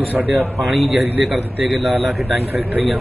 ਜੋ ਸਾਡੇ ਪਾਣੀ ਜ਼ਹਿਰੀਲੇ ਕਰ ਦਿੱਤੇ ਗਏ ਲਾ ਲਾ ਕੇ ਡਾਈਂਗ ਫੈਕਟਰੀਆਂ।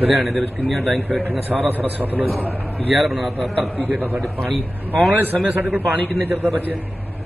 ਲੁਧਿਆਣੇ ਦੇ ਵਿੱਚ ਕਿੰਨੀਆਂ ਡਾਈਂਗ ਫੈਕਟਰੀਆਂ, ਸਾਰਾ ਸਾਰਾ ਸਤਲੁਜ ਜ਼ਹਿਰ ਬਣਾਤਾ, ਧਰਤੀ ਹੇਠਾਂ ਸਾਡੇ ਪਾਣੀ। ਆਉਣ ਵਾਲੇ ਸਮੇਂ ਸਾਡੇ ਕੋਲ ਪਾਣੀ ਕਿੰਨੇ ਚਿਰ ਦਾ ਬਚਿਆ?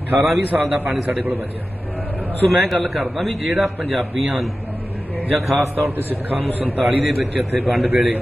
18 20 ਸਾਲ ਦਾ ਪਾਣੀ ਸਾਡੇ ਕੋਲ ਬਚਿਆ। ਸੋ ਮੈਂ ਗੱਲ ਕਰਦਾ ਵੀ ਜਿਹੜਾ ਪੰਜਾਬੀਆਂ ਨੂੰ ਜਾਂ ਖਾਸ ਤੌਰ ਤੇ ਸਿੱਖਾਂ ਨੂੰ 47 ਦੇ ਵਿੱਚ ਇੱਥੇ ਵੰਡ ਵੇਲੇ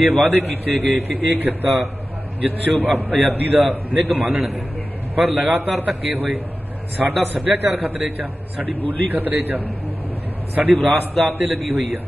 ਇਹ ਵਾਅਦੇ ਕੀਤੇ ਗਏ ਕਿ ਇਹ ਖਿੱਤਾ ਜਿੱਥੇ ਆਜ਼ਾਦੀ ਦਾ ਨਿੱਘ ਮੰਨਣਗੇ। ਪਰ ਲਗਾਤਾਰ ਧੱਕੇ ਹੋਏ। ਸਾਡਾ ਸੱਭਿਆਚਾਰ ਖਤਰੇ 'ਚ ਆ, ਸਾਡੀ ਬੋਲੀ ਖਤਰੇ 'ਚ ਆ। ਸਾਡੀ ਵਿਰਾਸਤ ਦਾ ਤੇ ਲੱਗੀ ਹੋਈ ਆ।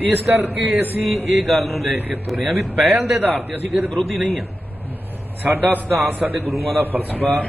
ਇਸ ਕਰਕੇ ਅਸੀਂ ਇਹ ਗੱਲ ਨੂੰ ਲੈ ਕੇ ਤੁਰੇ ਆ ਵੀ ਪਹਿਲ ਦੇ ਆਧਾਰ ਤੇ ਅਸੀਂ ਕਿਸੇ ਵਿਰੋਧੀ ਨਹੀਂ ਆ। ਸਾਡਾ ਸਿਧਾਂਤ, ਸਾਡੇ ਗੁਰੂਆਂ ਦਾ ਫਲਸਫਾ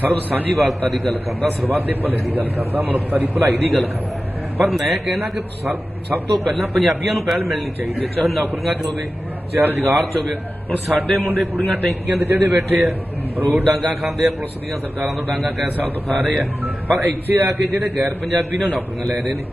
ਸਰਬ ਸਾਂਝੀਵਾਲਤਾ ਦੀ ਗੱਲ ਕਰਦਾ, ਸਰਬੱਤ ਦੇ ਭਲੇ ਦੀ ਗੱਲ ਕਰਦਾ, ਮਨੁੱਖਤਾ ਦੀ ਭਲਾਈ ਦੀ ਗੱਲ ਕਰਦਾ। ਪਰ ਮੈਂ ਕਹਿਣਾ ਕਿ ਸਭ ਸਭ ਤੋਂ ਪਹਿਲਾਂ ਪੰਜਾਬੀਆਂ ਨੂੰ ਪਹਿਲ ਮਿਲਣੀ ਚਾਹੀਦੀ ਹੈ, ਚਾਹੇ ਨੌਕਰੀਆਂ 'ਚ ਹੋਵੇ ਚਾਰ ਰੁਜ਼ਗਾਰ 'ਚ ਹੋ ਗਿਆ। ਹੁਣ ਸਾਡੇ ਮੁੰਡੇ ਕੁੜੀਆਂ ਟੈਂਕੀਆਂ ਤੇ ਜਿਹੜੇ ਬੈਠੇ ਆ, ਰੋਜ਼ ਡਾਂਗਾ ਖਾਂਦੇ ਆ, ਪੁਲਿਸ ਦੀਆਂ ਸਰਕਾਰਾਂ ਤੋਂ ਡਾਂਗਾ ਕੈ ਸਾਲ ਤੋਂ ਖਾ ਰਹੇ ਆ। ਪਰ ਇੱਥੇ ਆ ਕੇ ਜਿਹੜੇ ਗੈਰ ਪੰਜਾਬੀ ਨੇ ਨੌਕਰੀਆਂ ਲੈ ਰਹੇ ਨੇ।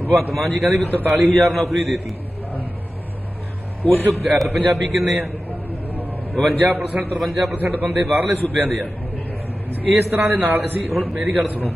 ਭਗਵੰਤ ਮਾਨ ਜੀ ਕਹਿੰਦੇ ਵੀ 43000 ਨੌਕਰੀ ਦੇਤੀ। ਉਹ 'ਚੋਂ ਗੈਰ ਪੰਜਾਬੀ ਕਿੰਨੇ ਆ? 52% 53% ਬੰਦੇ ਬਾਹਰਲੇ ਸੂਬਿਆਂ ਦੇ ਆ। ਇਸ ਤਰ੍ਹਾਂ ਦੇ ਨਾਲ ਅਸੀਂ, ਹੁਣ ਮੇਰੀ ਗੱਲ ਸੁਣੋ।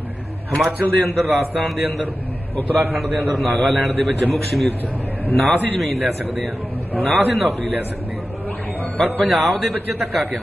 ਹਿਮਾਚਲ ਦੇ ਅੰਦਰ, ਰਾਜਸਥਾਨ ਦੇ ਅੰਦਰ, ਉੱਤਰਾਖੰਡ ਦੇ ਅੰਦਰ, ਨਾਗਾਲੈਂਡ ਦੇ ਵਿੱਚ, ਜੰਮੂ ਕਸ਼ਮੀਰ 'ਚ ਨਾ ਅਸੀਂ ਜ਼ਮੀਨ ਲੈ ਸਕਦੇ ਆ ਨਾ ਅਸੀਂ ਨੌਕਰੀ ਲੈ ਸਕਦੇ ਆ ਪਰ ਪੰਜਾਬ ਦੇ ਇਹ ਧੱਕਾ ਕਿਉਂ?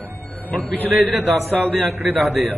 ਹੁਣ ਪਿਛਲੇ ਜਿਹੜੇ 10 ਸਾਲ ਦੇ ਅੰਕੜੇ ਦੱਸਦੇ ਆ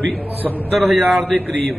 ਵੀ 70000 ਦੇ ਕਰੀਬ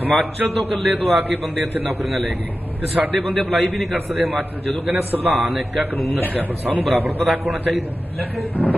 ਹਿਮਾਚਲ ਤੋਂ ਇਕੱਲੇ ਤੋਂ ਆ ਕੇ ਬੰਦੇ ਇੱਥੇ ਨੌਕਰੀਆਂ ਲੈ ਗਏ। ਤੇ ਸਾਡੇ ਬੰਦੇ ਅਪਲਾਈ ਵੀ ਨਹੀਂ ਕਰ ਸਕਦੇ ਹਿਮਾਚਲ। ਜਦੋਂ ਕਹਿੰਦੇ ਸੰਵਿਧਾਨ ਇੱਕ ਆ ਕਾਨੂੰਨ ਇੱਕ ਆ ਪਰ ਸਾਨੂੰ ਬਰਾਬਰ ਦਾ ਹੱਕ ਹੋਣਾ ਚਾਹੀਦਾ।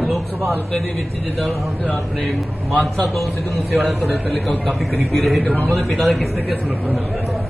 ਲੋਕ ਸਭਾ ਹਲਕੇ ਦੇ ਵਿੱਚ ਜਿੱਦਾਂ ਹੁਣ ਤੇ ਆਪਣੇ ਮਾਨਸਾ ਤੋਂ ਸਿੱਧੂ ਮੂਸੇਵਾਲਾ ਤੁਹਾਡੇ ਪਹਿਲੇ ਕਾਫੀ ਕਰੀਬੀ ਰਹੇ ਤੇ ਹੁਣ ਉਹਦੇ ਪਿਤਾ ਦਾ ਕਿਸ ਤਰੀਕੇ ਸਮਰਥਨ ਮਿਲਦਾ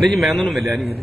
ਨਹੀਂ ਜੀ ਮੈਂ ਉਹਨਾਂ ਨੂੰ ਮਿਲਿਆ ਨਹੀਂ ਹਲੇ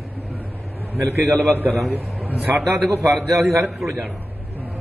ਮਿਲ ਕੇ ਗੱਲਬਾਤ ਕਰਾਂਗੇ। ਸਾਡਾ ਦੇਖੋ ਫਰਜ਼ ਆ ਅਸੀਂ ਹਰ ਇੱਕ ਕੋਲ ਜਾਣਾ।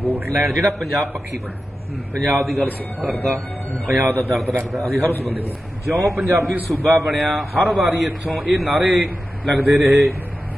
ਵੋਟ ਲੈਣ ਜਿਹੜਾ ਪੰਜਾਬ ਪੱਖੀ ਬੰਦਾ ਪੰਜਾਬ ਦੀ ਗੱਲ ਕਰਦਾ ਪੰਜਾਬ ਦਾ ਦਰਦ ਰੱਖਦਾ ਅਸੀਂ ਹਰ ਉਸ ਬੰਦੇ ਕੋਲ। ਜਿਉਂ ਪੰਜਾਬੀ ਸੂਬਾ ਬਣਿਆ ਹਰ ਵਾਰੀ ਇੱਥੋਂ ਇਹ ਨਾਰੇ ਲੱਗਦੇ ਰਹੇ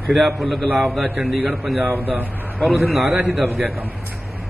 ਖਿੜਿਆ ਫੁੱਲ ਗੁਲਾਬ ਦਾ ਚੰਡੀਗੜ੍ਹ ਪੰਜਾਬ ਦਾ ਪਰ ਉਹਦੇ ਨਾਰਿਆਂ 'ਚ ਹੀ ਦਬ ਗਿਆ ਕੰਮ।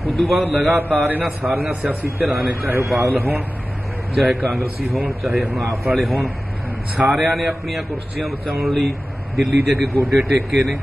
ਉਦੋਂ ਬਾਅਦ ਲਗਾਤਾਰ ਇਹਨਾਂ ਸਾਰੀਆਂ ਸਿਆਸੀ ਧਿਰਾਂ ਨੇ ਚਾਹੇ ਉਹ ਬਾਦਲ ਹੋਣ ਚਾਹੇ ਕਾਂਗਰਸੀ ਹੋਣ ਚਾਹੇ ਹੁਣ ਆਪ ਵਾਲੇ ਹੋਣ ਸਾਰਿਆਂ ਨੇ ਆਪਣੀਆਂ ਕੁਰਸੀਆਂ ਬਚਾਉਣ ਲਈ ਦਿੱਲੀ ਦੇ ਅੱਗੇ ਗੋਡੇ ਟੇਕੇ ਨੇ।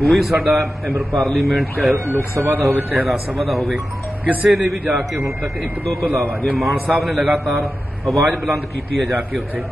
ਕੋਈ ਸਾਡਾ ਮੈਂਬਰ ਪਾਰਲੀਮੈਂਟ ਚਾਹੇ ਲੋਕ ਸਭਾ ਦਾ ਹੋਵੇ, ਚਾਹੇ ਰਾਜ ਸਭਾ ਦਾ ਹੋਵੇ, ਕਿਸੇ ਨੇ ਵੀ ਜਾ ਕੇ ਹੁਣ ਤੱਕ ਇੱਕ ਦੋ ਤੋਂ ਇਲਾਵਾ ਜੇ ਮਾਨ ਸਾਹਿਬ ਨੇ ਲਗਾਤਾਰ ਆਵਾਜ਼ ਬੁਲੰਦ ਕੀਤੀ ਹੈ ਜਾ ਕੇ ਉੱਥੇ,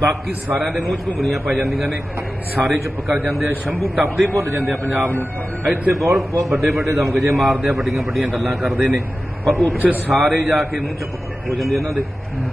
ਬਾਕੀ ਸਾਰਿਆਂ ਦੇ ਮੂੰਹ 'ਚ ਘੁੰਗਣੀਆਂ ਪੈ ਜਾਂਦੀਆਂ ਨੇ, ਸਾਰੇ ਚੁੱਪ ਕਰ ਜਾਂਦੇ ਆ, ਸ਼ੰਭੂ ਟੱਪਦੇ ਭੁੱਲ ਜਾਂਦੇ ਆ ਪੰਜਾਬ ਨੂੰ। ਇੱਥੇ ਬਹੁਤ ਬਹੁਤ ਵੱਡੇ ਵੱਡੇ ਦਮਗਜੇ ਮਾਰਦੇ ਆ, ਵੱਡੀਆਂ ਵੱਡੀਆਂ ਗੱਲਾਂ ਕਰਦੇ ਨੇ, ਪਰ ਉੱਥੇ ਸਾਰੇ ਜਾ ਕੇ ਮੂੰਹ ਚੁੱਪ ਹੋ ਜਾਂਦੇ ਇਹਨਾਂ ਦੇ।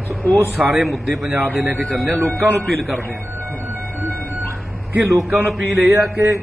ਸੋ ਉਹ ਸਾਰੇ ਮੁੱਦੇ ਪੰਜਾਬ ਦੇ ਲੈ ਕੇ ਚੱਲਦੇ ਆ, ਲੋਕਾਂ ਨੂੰ ਅਪੀਲ ਕਰਦੇ ਆ। ਕਿ ਲੋਕਾਂ ਨੂੰ ਅਪੀਲ ਇਹ ਆ ਕਿ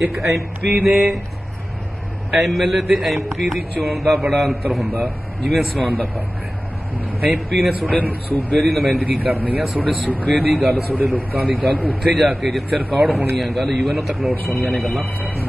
ਇੱਕ ਐਮਪੀ ਨੇ ਐਮਐਲਏ ਤੇ ਐਮਪੀ ਦੀ ਚੋਣ ਦਾ ਬੜਾ ਅੰਤਰ ਹੁੰਦਾ, ਜਿਵੇਂ ਸਮਾਨ ਦਾ ਫ਼ਰਕ ਹੈ। ਐਮਪੀ ਨੇ ਤੁਹਾਡੇ ਸੂਬੇ ਦੀ ਨੁਮਾਇੰਦਗੀ ਕਰਨੀ ਆ, ਤੁਹਾਡੇ ਸੂਬੇ ਦੀ ਗੱਲ, ਤੁਹਾਡੇ ਲੋਕਾਂ ਦੀ ਗੱਲ, ਉੱਥੇ ਜਾ ਕੇ ਜਿੱਥੇ ਰਿਕਾਰਡ ਹੋਣੀ ਆ ਗੱਲ ਯੂਐਨਓ ਤੱਕ ਨੋਟਸ ਹੋਣੀਆਂ ਨੇ ਗੱਲਾਂ,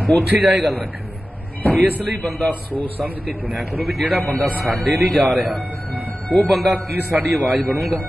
ਉੱਥੇ ਜਾ ਕੇ ਗੱਲ ਰੱਖਣੀ ਇਸ ਲਈ ਬੰਦਾ ਸੋਚ ਸਮਝ ਕੇ ਚੁਣਿਆ ਕਰੋ ਵੀ ਜਿਹੜਾ ਬੰਦਾ ਸਾਡੇ ਲਈ ਜਾ ਰਿਹਾ, ਉਹ ਬੰਦਾ ਕੀ ਸਾਡੀ ਆਵਾਜ਼ ਬਣੂਗਾ,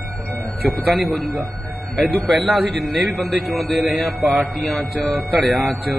ਚੁੱਪ ਤਾਂ ਨਹੀਂ ਹੋ ਜਾਊਗਾ ਐਦੋਂ ਪਹਿਲਾਂ ਅਸੀਂ ਜਿੰਨੇ ਵੀ ਬੰਦੇ ਚੁਣਦੇ ਰਹੇ ਹਾਂ ਪਾਰਟੀਆਂ 'ਚ, ਧੜਿਆਂ 'ਚ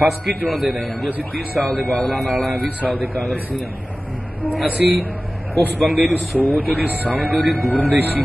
ਫਸ ਕੇ ਚੁਣਦੇ ਰਹੇ ਹਾਂ ਜੇ ਅਸੀਂ 30 ਸਾਲ ਦੇ ਬਾਦਲਾਂ ਨਾਲ ਆ 20 ਸਾਲ ਦੇ ਕਾਂਗਰਸੀ ਹਾਂ। ਅਸੀਂ ਉਸ ਬੰਦੇ ਦੀ ਸੋਚ, ਉਹਦੀ ਸਮਝ, ਉਹਦੀ ਦੂਰੰਦੇਸ਼ੀ,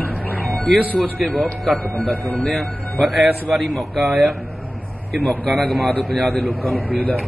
ਇਹ ਸੋਚ ਕੇ ਬਹੁਤ ਘੱਟ ਬੰਦਾ ਚੁਣਦੇ ਆ ਪਰ ਇਸ ਵਾਰੀ ਮੌਕਾ ਆਇਆ ਇਹ ਮੌਕਾ ਨਾ ਗਵਾ ਦਿਓ, ਪੰਜਾਬ ਦੇ ਲੋਕਾਂ ਨੂੰ ਅਪੀਲ ਆ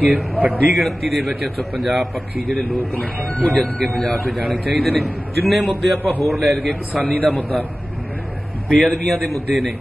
ਕਿ ਵੱਡੀ ਗਿਣਤੀ ਦੇ ਵਿੱਚ ਇੱਥੋਂ ਪੰਜਾਬ ਪੱਖੀ ਜਿਹੜੇ ਲੋਕ ਨੇ, ਉਹ ਜਿੱਤ ਕੇ ਪੰਜਾਬ 'ਚ ਜਾਣੇ ਚਾਹੀਦੇ ਨੇ। ਜਿੰਨੇ ਮੁੱਦੇ ਆਪਾਂ ਹੋਰ ਲੈ ਲਈਏ ਕਿਸਾਨੀ ਦਾ ਮੁੱਦਾ, ਬੇਅਦਬੀਆਂ ਦੇ ਮੁੱਦੇ ਨੇ,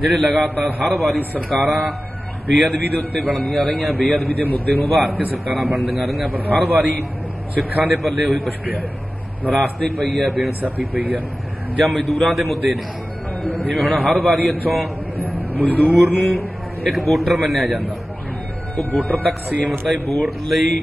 ਜਿਹੜੇ ਲਗਾਤਾਰ ਹਰ ਵਾਰੀ ਸਰਕਾਰਾਂ ਬੇਅਦਬੀ ਦੇ ਉੱਤੇ ਬਣਦੀਆਂ ਰਹੀਆਂ, ਬੇਅਦਬੀ ਦੇ ਮੁੱਦੇ ਨੂੰ ਉਭਾਰ ਕੇ ਸਰਕਾਰਾਂ ਬਣਦੀਆਂ ਰਹੀਆਂ, ਪਰ ਹਰ ਵਾਰੀ ਸਿੱਖਾਂ ਦੇ ਪੱਲੇ ਉਹੀ ਕੁਛ ਪਿਆ। ਨਰਾਸਤੇ ਪਈ ਆ ਬੇਇਨਸਾਫੀ ਪਈ ਆ ਜਾਂ ਮਜ਼ਦੂਰਾਂ ਦੇ ਮੁੱਦੇ ਨੇ। ਜਿਵੇਂ ਹੁਣ ਹਰ ਵਾਰੀ ਇੱਥੋਂ ਮਜ਼ਦੂਰ ਨੂੰ ਇੱਕ ਵੋਟਰ ਮੰਨਿਆ ਜਾਂਦਾ। ਉਹ ਵੋਟਰ ਤੱਕ ਸੀਮਤ ਹੈ, ਵੋਟ ਲਈ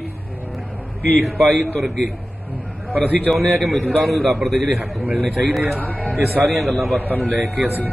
ਭੀਖ ਪਾਈ ਤੁਰ ਗਏ। ਪਰ ਅਸੀਂ ਚਾਹੁੰਦੇ ਹਾਂ ਕਿ ਮਜ਼ਦੂਰਾਂ ਨੂੰ ਵੀ ਬਰਾਬਰ ਦੇ ਜਿਹੜੇ ਹੱਕ ਮਿਲਣੇ ਚਾਹੀਦੇ ਆ, ਇਹ ਸਾਰੀਆਂ ਗੱਲਾਂ ਬਾਤਾਂ ਨੂੰ ਲੈ ਕੇ ਅਸੀਂ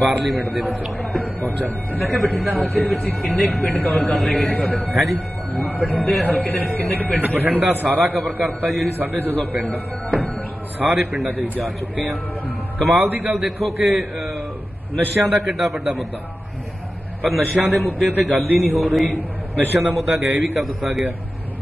ਪਾਰਲੀਮੈਂਟ ਦੇ ਵਿੱਚ ਪਹੁੰਚਾਂਗੇ ਲੇਕਿਨ ਬਠਿੰਡਾ ਹਲਕੇ ਦੇ ਵਿੱਚ ਕਿੰਨੇ ਕੁ ਪਿੰਡ ਕਵਰ ਕਰ ਲਏ ਗਏ ਜੀ ਤੁਹਾਡੇ? ਹੈ ਜੀ? ਬਠਿੰਡੇ ਹਲਕੇ ਦੇ ਵਿੱਚ ਕਿੰਨੇ ਕੁ ਪਿੰਡ ਬਠਿੰਡਾ ਸਾਰਾ ਕਵਰ ਕਰਤਾ ਜੀ ਅਸੀਂ 650 ਪਿੰਡ। ਸਾਰੇ ਪਿੰਡਾਂ 'ਚ ਅਸੀਂ ਜਾ ਚੁੱਕੇ ਆ ਕਮਾਲ ਦੀ ਗੱਲ ਦੇਖੋ ਕਿ ਨਸ਼ਿਆਂ ਦਾ ਕਿੱਡਾ ਵੱਡਾ ਮੁੱਦਾ। ਪਰ ਨਸ਼ਿਆਂ ਦੇ ਮੁੱਦੇ ਤੇ ਗੱਲ ਹੀ ਨਹੀਂ ਹੋ ਰਹੀ। ਨਸ਼ਿਆਂ ਦਾ ਮੁੱਦਾ ਗਾਇਬ ਹੀ ਕਰ ਦਿੱਤਾ ਗਿਆ।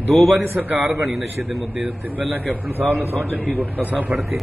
ਦੋ ਵਾਰੀ ਸਰਕਾਰ ਬਣੀ ਨਸ਼ੇ ਦੇ ਮੁੱਦੇ ਉੱਤੇ। ਪਹਿਲਾਂ ਕੈਪਟਨ ਸਾਹਿਬ ਨੇ ਸਹੁੰ ਚੱਕੀ ਗੁਟਕਾ ਸਾਹਿਬ ਫੜ ਕੇ।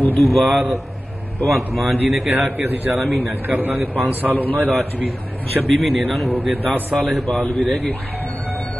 ਉਦੋਂ ਬਾਅਦ ਭਗਵੰਤ ਮਾਨ ਜੀ ਨੇ ਕਿਹਾ ਕਿ ਅਸੀਂ 4 ਮਹੀਨਿਆਂ 'ਚ ਕਰ ਦਾਂਗੇ 5 ਸਾਲ ਉਹਨਾਂ ਦੇ ਰਾਜ 'ਚ ਵੀ 26 ਮਹੀਨੇ ਇਹਨਾਂ ਨੂੰ ਹੋ ਗਏ 10 ਸਾਲ ਇਹ ਬਾਲ ਵੀ ਰਹਿ ਗਏ।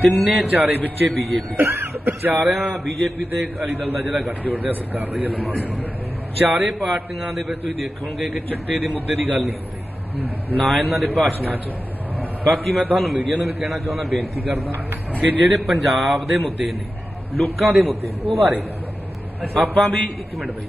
ਤਿੰਨੇ ਚਾਰੇ ਵਿੱਚੇ ਬੀਜੇਪੀ। ਚਾਰਿਆਂ ਬੀਜੇਪੀ ਤੇ ਅਕਾਲੀ ਦਲ ਦਾ ਜਿਹੜਾ ਗੱਠਜੋੜ ਰਿਹਾ, ਸਰਕਾਰ ਰਹੀ ਹੈ ਲੰਮਾ ਸਮਾਂ। ਚਾਰੇ ਪਾਰਟੀਆਂ ਦੇ ਵਿੱਚ ਤੁਸੀਂ ਦੇਖੋਗੇ ਕਿ ਚਿੱਟੇ ਦੇ ਮੁੱਦੇ ਦੀ ਗੱਲ ਨਹੀਂ ਹੁੰਦੀ। ਨਾ ਇਹਨਾਂ ਦੇ ਭਾਸ਼ਣਾਂ 'ਚ। ਬਾਕੀ ਮੈਂ ਤੁਹਾਨੂੰ ਮੀਡੀਆ ਨੂੰ ਵੀ ਕਹਿਣਾ ਚਾਹੁੰਦਾ, ਬੇਨਤੀ ਕਰਦਾ ਕਿ ਜਿਹੜੇ ਪੰਜਾਬ ਦੇ ਮੁੱਦੇ ਨੇ, ਲੋਕਾਂ ਦੇ ਮੁੱਦੇ ਨੇ, ਉਹ ਬਾਰੇ ਗੱਲ। ਆਪਾਂ ਵੀ ਇੱਕ ਮਿੰਟ ਬਾਈ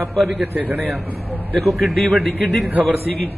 ਆਪਾਂ ਵੀ ਕਿੱਥੇ ਖੜੇ ਆ? ਦੇਖੋ ਕਿੱਡੀ ਵੱਡੀ ਕਿੱਡੀ ਖਬਰ ਸੀਗੀ।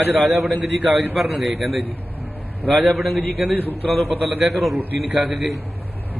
ਅੱਜ ਰਾਜਾ ਵੜਿੰਗ ਜੀ ਕਾਗਜ਼ ਭਰਨ ਗਏ ਕਹਿੰਦੇ ਜੀ। ਰਾਜਾ ਵੜਿੰਗ ਜੀ ਕਹਿੰਦੇ ਜੀ ਸੂਤਰਾਂ ਤੋਂ ਪਤਾ ਲੱਗਾ ਘਰੋਂ ਰੋਟੀ ਨਹੀਂ ਖਾ ਕੇ ਗਏ।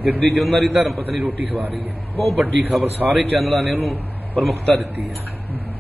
ਗੱਡੀ 'ਚ ਉਹਨਾਂ ਦੀ ਧਰਮ ਪਤਨੀ ਰੋਟੀ ਖਵਾ ਰਹੀ ਹੈ। ਬਹੁਤ ਵੱਡੀ ਖਬਰ ਸਾਰੇ ਚੈਨਲਾਂ ਨੇ ਉਹਨੂੰ ਪ੍ਰਮੁਖਤਾ ਦਿੱਤੀ ਹੈ।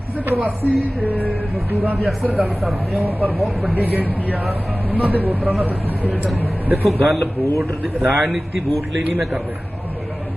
ਤੁਸੀਂ ਪ੍ਰਵਾਸੀ ਮਜ਼ਦੂਰਾਂ ਦੀ ਅਕਸਰ ਗੱਲ ਕਰਦੇ ਹੋ ਪਰ ਬਹੁਤ ਵੱਡੀ ਗਿਣਤੀ ਆ। ਉਹਨਾਂ ਦੇ ਵੋਟਰਾਂ ਦਾ ਦੇਖੋ ਗੱਲ ਵੋਟ ਰਾਜਨੀਤੀ ਵੋਟ ਲਈ ਨਹੀਂ ਮੈਂ ਕਰ ਰਿਹਾ।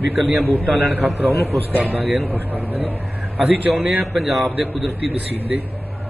ਵੀ ਕੱਲੀਆਂ ਵੋਟਾਂ ਲੈਣ ਖਾਤਰ ਉਹਨੂੰ ਖੁਸ਼ ਕਰ ਦਾਂਗੇ ਇਹਨੂੰ ਖੁਸ਼ ਕਰ ਦਾਂਗੇ। ਅਸੀਂ ਚਾਹੁੰਦੇ ਆ ਪੰਜਾਬ ਦੇ ਕੁਦਰਤੀ ਵਸੀਲੇ